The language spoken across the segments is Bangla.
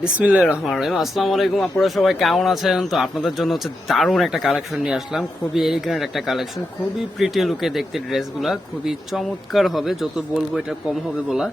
বিসমিল্লাহির রহমানির রহিম। আসসালামু আলাইকুম, আপনারা সবাই কেমন আছেন? তো আপনাদের জন্য হচ্ছে দারুণ একটা কালেকশন নিয়ে আসলাম। খুবই এলিগেন্ট একটা কালেকশন, খুবই প্রিটি লুকে দেখতে ড্রেসগুলা, খুবই চমৎকার হবে, যত বলব এটা কম হবে বলা।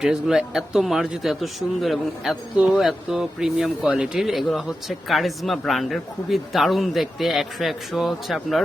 ড্রেসগুলো এত মার্জিত, এত সুন্দর এবং এত এত প্রিমিয়াম কোয়ালিটির এগুলো হচ্ছে কারিজমা ব্র্যান্ডের খুবই দারুণ দেখতে, একশো একশো হচ্ছে আপনার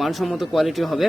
মানসম্মত কোয়ালিটি হবে।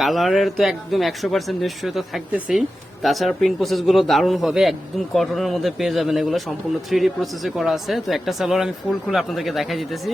কালারের তো একদম একশো পার্সেন্ট নিশ্চয়তা থাকতেছেই। তাছাড়া প্রিন্ট প্রসেসগুলো দারুণ হবে, একদম কটনের মধ্যে পেয়ে যাবেন এগুলো, সম্পূর্ণ থ্রি ডি প্রসেসে করা আছে। তো একটা সালোয়ার আমি ফুল খুলে আপনাদেরকে দেখাই দিতেছি।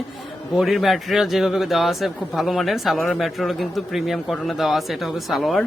বডির ম্যাটেরিয়াল যেভাবে দেওয়া আছে, খুব ভালো মানের। সালোয়ারের ম্যাটেরিয়াল কিন্তু প্রিমিয়াম কটনে দেওয়া আছে, এটা হবে সালোয়ার।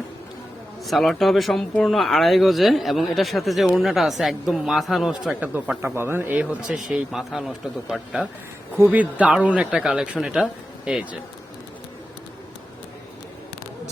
সালোয়ারটা হবে সম্পূর্ণ আড়াই গজে এবং এটার সাথে যে ওড়নাটা আছে, একদম মাথা নষ্ট একটা দোপাট্টা পাবেন। এই হচ্ছে সেই মাথা নষ্ট দোপাট্টা। খুবই দারুণ একটা কালেকশন এটা। এই যে।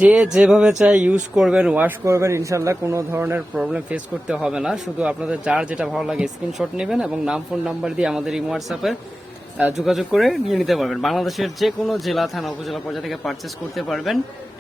যে যেভাবে চাই ইউজ করবেন ওয়াশ করবেন ইনশাল্লাহ কোনো ধরনের প্রবলেম ফেস করতে হবে না। শুধু আপনাদের যার যেটা ভালো লাগে স্ক্রিনশট নেবেন এবং নাম ফোন নাম্বার দিয়ে আমাদের এই হোয়াটসঅ্যাপে যোগাযোগ করে নিয়ে নিতে পারবেন। বাংলাদেশের যে কোনো জেলা, থানা, উপজেলা পর্যায়ে থেকে পারচেস করতে পারবেন।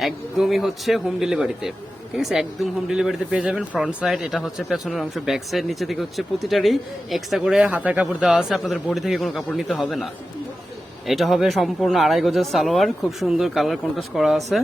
একদমই হচ্ছে হোম ডেলিভারিতে ঠিক আছে? একদম হোম ডেলিভারিতে পেয়ে যাবেন ফ্রন্ট সাইড এটা হচ্ছে পেছনের অংশ ব্যাক সাইড নিচে থেকে হচ্ছে প্রতিটারই এক্সট্রা করে হাতার কাপড় দেওয়া আছে। আপনাদের বডি থেকে কোনো কাপড় নিতে হবে না। এটা হবে সম্পূর্ণ আড়াই গজের সালোয়ার, খুব সুন্দর কালার কন্ট্রাস্ট করা আছে।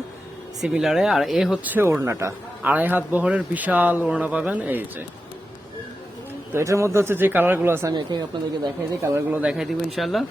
সিমিলারে, আর এ হচ্ছে ওড়নাটা। আড়াই হাত বহরের বিশাল ওড়না পাবেন, এই যে। তো এটার মধ্যে হচ্ছে যে কালারগুলো আছে, আমি একে আপনাদেরকে দেখাই দিই, কালারগুলো দেখাই দিব ইনশাল্লাহ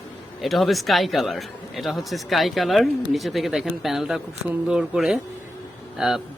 এটা হবে স্কাই কালার। এটা হচ্ছে স্কাই কালার। নিচে থেকে দেখেন প্যানেলটা খুব সুন্দর করে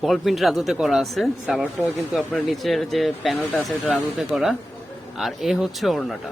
বল প্রিন্টের আদতে করা আছে। সালোয়ারটাও কিন্তু আপনার নিচের যে প্যানেলটা আছে, এটা আদতে করা। আর এ হচ্ছে ওড়নাটা।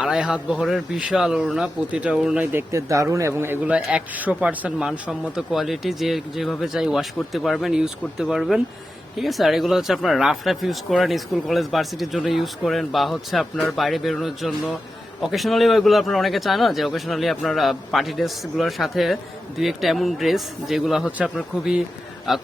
আড়াই হাত বহরের বিশাল ওড়না, প্রতিটা ওড়নাই দেখতে দারুণ এবং এগুলো একশো পার্সেন্ট মানসম্মত কোয়ালিটি যে যেভাবে চাই ওয়াশ করতে পারবেন ইউজ করতে পারবেন। ঠিক আছে? আর এগুলো হচ্ছে আপনার রাফ রাফ ইউজ করেন স্কুল কলেজ ভার্সিটির জন্য ইউজ করেন বা হচ্ছে আপনার বাইরে বেরোনোর জন্য। অকেশনালি ওইগুলো আপনার অনেকে চায় না যে অকেশনালি আপনার পার্টি ড্রেসগুলোর সাথে দুই একটা এমন ড্রেস যেগুলো হচ্ছে আপনার খুবই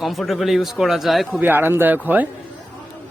কমফোর্টেবল ইউজ করা যায়, খুবই আরামদায়ক হয়।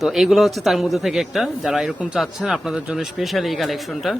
তো এইগুলো হচ্ছে তার মধ্যে থেকে একটা। যারা এরকম চাচ্ছেন, আপনাদের জন্য স্পেশাল এই কালেকশনটা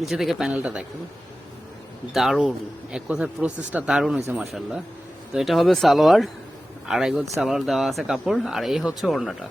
নিচে থেকে প্যানেলটা দেখেন। দারুণ। এক কথায় প্রসেসটা দারুণ হয়েছে মাসাল্লাহ তো এটা হবে সালোয়ার। আড়াই গজ সালোয়ার দেওয়া আছে কাপড়। আর এই হচ্ছে ওড়নাটা।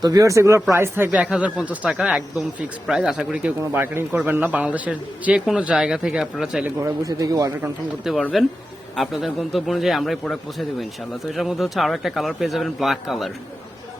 তো ভিউয়ার্স এগুলোর প্রাইস থাকবে এক হাজার পঞ্চাশ টাকা, একদম ফিক্সড প্রাইস আশা করি কেউ কোনো বার্গেনিং করবেন না। বাংলাদেশের যে কোনো জায়গা থেকে আপনারা চাইলে ঘরে বসে থেকে অর্ডার কনফার্ম করতে পারবেন। আপনাদের গন্তব্য অনুযায়ী আমরা এই প্রোডাক্ট পৌঁছে দেবো ইনশাল্লাহ তো এটার মধ্যে হচ্ছে আরও একটা কালার পেয়ে যাবেন ব্ল্যাক কালার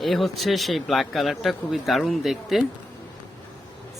এই হচ্ছে সেই ব্ল্যাক কালারটা খুবই দারুণ দেখতে।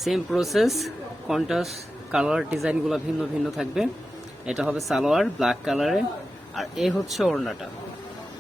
সেম প্রসেস কন্ট্রাস্ট কালার ডিজাইনগুলো ভিন্ন ভিন্ন থাকবে। এটা হবে সালোয়ার ব্ল্যাক কালারে আর এ হচ্ছে ওড়নাটা।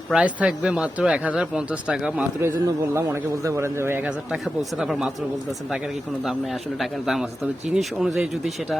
প্রাইস থাকবে মাত্র এক হাজার পঞ্চাশ টাকা। মাত্র এই জন্য বললাম, অনেকে বলতে পারেন যে এক হাজার টাকা বলছেন, আবার মাত্র বলতেছেন, টাকার কি কোনো দাম নেই? আসলে টাকার দাম আছে। তবে জিনিস অনুযায়ী যদি সেটা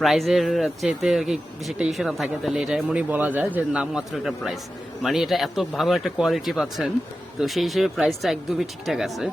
প্রাইজের চেয়েতে আর কি একটা ইস্যু না থাকে, তাহলে এটা এমনই বলা যায় যে নাম মাত্র একটা প্রাইস মানে এটা এত ভালো একটা কোয়ালিটি পাচ্ছেন তো সেই হিসেবে প্রাইসটা একদমই ঠিকঠাক আছে।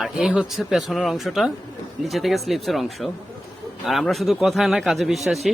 আর এই হচ্ছে পেছনের অংশটা, নিচে থেকে স্লিপসের অংশ। আর আমরা শুধু কথায় না, কাজে বিশ্বাসী।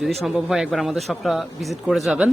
যদি সম্ভব হয় একবার আমাদের সবটা ভিজিট করে যাবেন।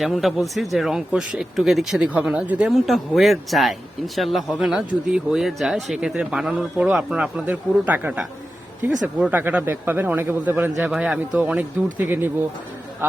যেমনটা বলছি যে রংকোশ একটু এদিক সেদিক হবে না। যদি এমনটা হয়ে যায় ইনশাল্লাহ হবে না। যদি হয়ে যায়, সেক্ষেত্রে বানানোর পরও আপনারা আপনাদের পুরো টাকাটা, ঠিক আছে? পুরো টাকাটা ব্যাক পাবেন। অনেকে বলতে পারেন যে, ভাই, আমি তো অনেক দূর থেকে নিব।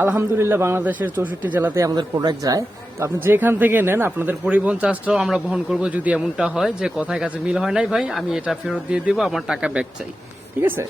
আলহামদুলিল্লাহ বাংলাদেশের চৌষট্টি জেলাতে আমাদের প্রোডাক্ট যায়। তো আপনি যেখান থেকে নেন, আপনাদের পরিবহন চার্জটাও আমরা বহন করব যদি এমনটা হয় যে কথায় কাছে মিল হয় নাই ভাই, আমি এটা ফেরত দিয়ে দিব, আমার টাকা ব্যাক চাই। ঠিক আছে?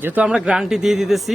যেহেতু আমরা গ্যারান্টি দিয়ে দিতেছি,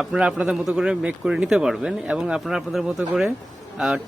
আপনারা আপনাদের মতো করে মেক করে নিতে পারবেন এবং আপনারা আপনাদের মতো করে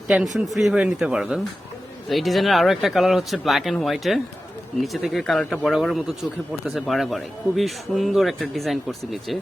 টেনশন ফ্রি হয়ে নিতে পারবেন। তো এই ডিজাইনের আরও একটা কালার হচ্ছে ব্ল্যাক অ্যান্ড হোয়াইটের নিচে থেকে কালারটা বরাবরের মতো চোখে পড়তেছে বারে বারে। খুবই সুন্দর একটা ডিজাইন করছে নিচে।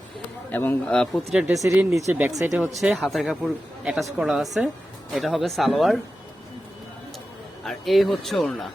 এবং প্রতিটা ড্রেসেরই নিচে ব্যাক সাইডে হচ্ছে হাতের কাপড় অ্যাটাচ করা আছে। এটা হবে সালোয়ার। আর এই হচ্ছে ওড়না।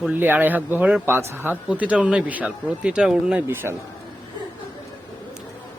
ফুললি আড়াই হাত বহরের, পাঁচ হাত। প্রতিটা ওড়নাই বিশাল, প্রতিটা ওড়নাই বিশাল।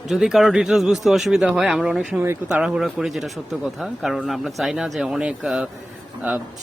যদি কারও ডিটেলস বুঝতে অসুবিধা হয়, আমরা অনেক সময় একটু তাড়াহুড়া করি, যেটা সত্য কথা। কারণ আমরা চাই না যে অনেক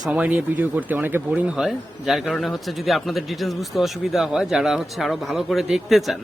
সময় নিয়ে ভিডিও করতে অনেকে বোরিং হয়। যার কারণে হচ্ছে যদি আপনাদের ডিটেলস বুঝতে অসুবিধা হয়, যারা হচ্ছে আরও ভালো করে দেখতে চান,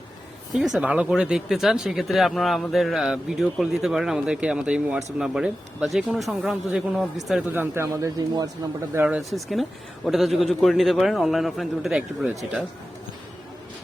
ঠিক আছে? ভালো করে দেখতে চান, সেক্ষেত্রে আপনারা আমাদের ভিডিও কল দিতে পারেন আমাদেরকে, আমাদের এই হোয়াটসঅ্যাপ নাম্বারে বা যে কোনো সংক্রান্ত যে কোনো বিস্তারিত জানতে আমাদের যে হোয়াটসঅ্যাপ নাম্বারটা দেওয়া রয়েছে স্ক্রিনে ওটাতে যোগাযোগ করে নিতে পারেন। অনলাইন অফলাইন দুটোতে অ্যাক্টিভ রয়েছে এটা।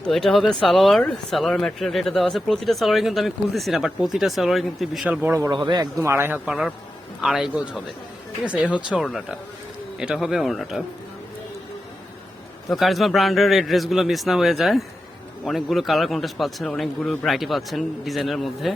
তো এটা হবে সালোয়ার। সালোয়ার ম্যাটেরিয়াল এটা দেওয়া আছে। প্রতিটা সালোয়ার কিন্তু আমি খুলতেছি না বাট প্রতিটা সালোয়ার কিন্তু বিশাল বড় বড় হবে। একদম আড়াই হাত পাড়ার আড়াই গজ হবে। ঠিক আছে, এ হচ্ছে ওড়নাটা। এটা হবে ওড়নাটা। তো কারিজমা ব্র্যান্ডের এই ড্রেসগুলো মিস না হয়ে যায়। অনেকগুলো কালার কন্ট্রাস্ট পাচ্ছেন, অনেকগুলো ভ্যারাইটি পাচ্ছেন ডিজাইনের মধ্যে।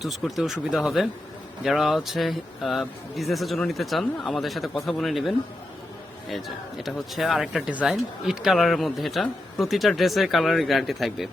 চুজ করতেও সুবিধা হবে। যারা হচ্ছে বিজনেসের জন্য নিতে চান, আমাদের সাথে কথা বলে নেবেন। এই যে, এটা হচ্ছে আরেকটা ডিজাইন ইট কালারের মধ্যে এটা। প্রতিটা ড্রেসের কালারের গ্যারান্টি থাকবে।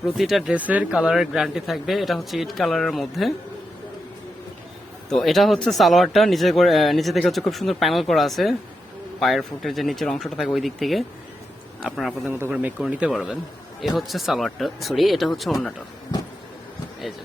প্রতিটা ড্রেসের কালারের গ্যারান্টি থাকবে। এটা হচ্ছে ইট কালারের মধ্যে। তো এটা হচ্ছে সালোয়ারটা, নিচে নিচে থেকে হচ্ছে খুব সুন্দর প্যানেল করা আছে। পায়ের ফুটের যে নিচের অংশটা থাকে ওই দিক থেকে আপনারা আপনাদের মতো করে মেক করে নিতে পারবেন। এ হচ্ছে সালোয়ারটা সরি এটা হচ্ছে ওড়নাটা। এই যে।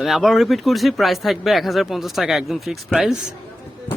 আমি আবার রিপিট করছি প্রাইস থাকবে এক হাজার পঞ্চাশ টাকা, একদম ফিক্স প্রাইস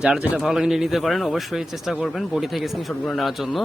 যার যেটা ভালো লাগে নিয়ে নিতে পারেন, অবশ্যই চেষ্টা করবেন, বডি থেকে স্ক্রিনশটগুলো নেওয়ার জন্য।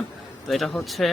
তো এটা হচ্ছে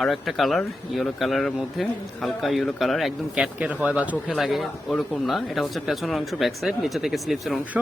আরও একটা কালার ইয়েলো কালারের মধ্যে, হালকা ইয়েলো কালার, একদম ক্যাটকের হয় বা চোখে লাগে, ওরকম না। এটা হচ্ছে পেছনের অংশ ব্যাক সাইড নিচে থেকে স্লিপসের অংশ।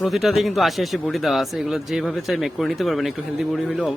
প্রতিটাতে কিন্তু আশি আশি বডি দেওয়া আছে। এগুলো যেভাবে চাই মেক করে নিতে পারবেন। একটু হেলদি বডি হলেও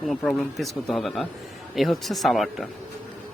কোনো প্রবলেম ফেস করতে হবে না। এই হচ্ছে সালোয়ারটা,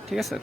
ঠিক আছে?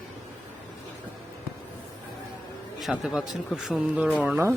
সাথে পাচ্ছেন খুব সুন্দর ওড়না।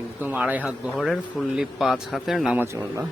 একদম আড়াই হাত বহরের ফুললি পাঁচ হাতের নামাজ ওড়না।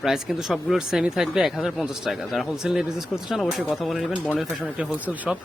প্রাইস কিন্তু সবগুলোর সেমই থাকবে, এক হাজার পঞ্চাশ টাকা। যারা হোলসেল নিয়ে বিজনেস করতে চান, অবশ্যই কথা বলে নেবেন। বনের ফ্যাশন একটি হোলসেল শপ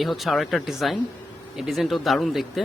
এই হচ্ছে আরও একটা ডিজাইন এই ডিজাইনটাও দারুণ দেখতে।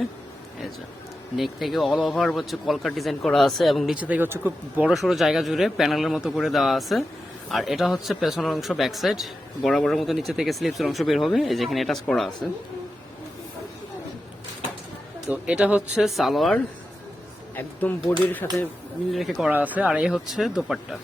নেক থেকে অল ওভার হচ্ছে কলকার ডিজাইন করা আছে এবং নিচে থেকে হচ্ছে খুব বড় সড়ো জায়গা জুড়ে প্যানেলের মতো করে দেওয়া আছে। আর এটা হচ্ছে পেছনের অংশ ব্যাক সাইড বরাবরের মতো নিচে থেকে স্লিপসের অংশ বের হবে। যেখানে অ্যাটাচ করা আছে। তো এটা হচ্ছে সালোয়ার। একদম বডির সাথে মিল রেখে করা আছে, আর এই হচ্ছে দোপাট্টা।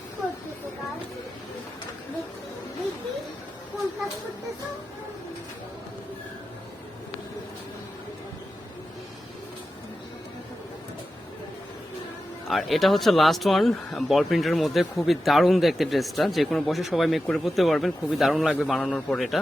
আর এটা হচ্ছে লাস্ট ওয়ান বল প্রিন্টের মধ্যে খুবই দারুণ দেখতে ড্রেসটা। যে কোনো বসে সবাই মেক করে পড়তে পারবেন, খুবই দারুণ লাগবে বানানোর পর এটা।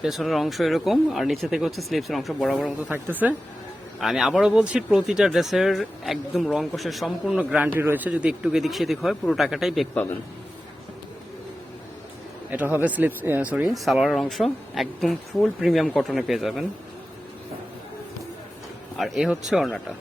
পেছনের অংশ এরকম, আর নিচে থেকে হচ্ছে স্লিপসের অংশ বরাবর মতো থাকতেছে। আমি আবারও বলছি, প্রতিটা ড্রেসের একদম রং কষের সম্পূর্ণ গ্যারান্টি রয়েছে। যদি একটু এদিক সেদিক হয়, পুরো টাকাটাই বেক পাবেন। এটা হবে স্লিপ সরি সালোয়ারের অংশ। একদম ফুল প্রিমিয়াম কটনে পেয়ে যাবেন। আর এ হচ্ছে ওড়নাটা।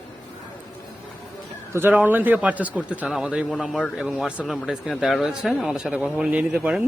তো যারা অনলাইন থেকে পারচেস করতে চান, আমাদের ইমো নাম্বার এবং হোয়াটসঅ্যাপ নাম্বারটা স্ক্রিনে দেওয়া রয়েছে। আমাদের সাথে কথা বলে নিয়ে নিতে পারেন।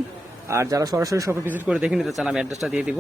আর যারা সরাসরি শপে ভিজিট করে দেখে নিতে চান, আমি অ্যাড্রেসটা দিয়ে দিব।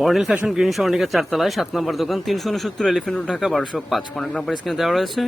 বর্ডেল ফ্যাশন গ্রিন সর্ণিকা চারতলায় সাত নম্বর দোকান, তিনশো উনসত্তর এলিফেন্ট রোড ঢাকা, বারোশো পাঁচ। কন্ট্যাক্ট নাম্বার স্ক্রিনে দেওয়া রয়েছে।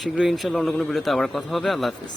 শীঘ্রই ইনশাল্লাহ অন্য কোনো ভিডিওতে আবার কথা হবে। আল্লাহ হাফিজ।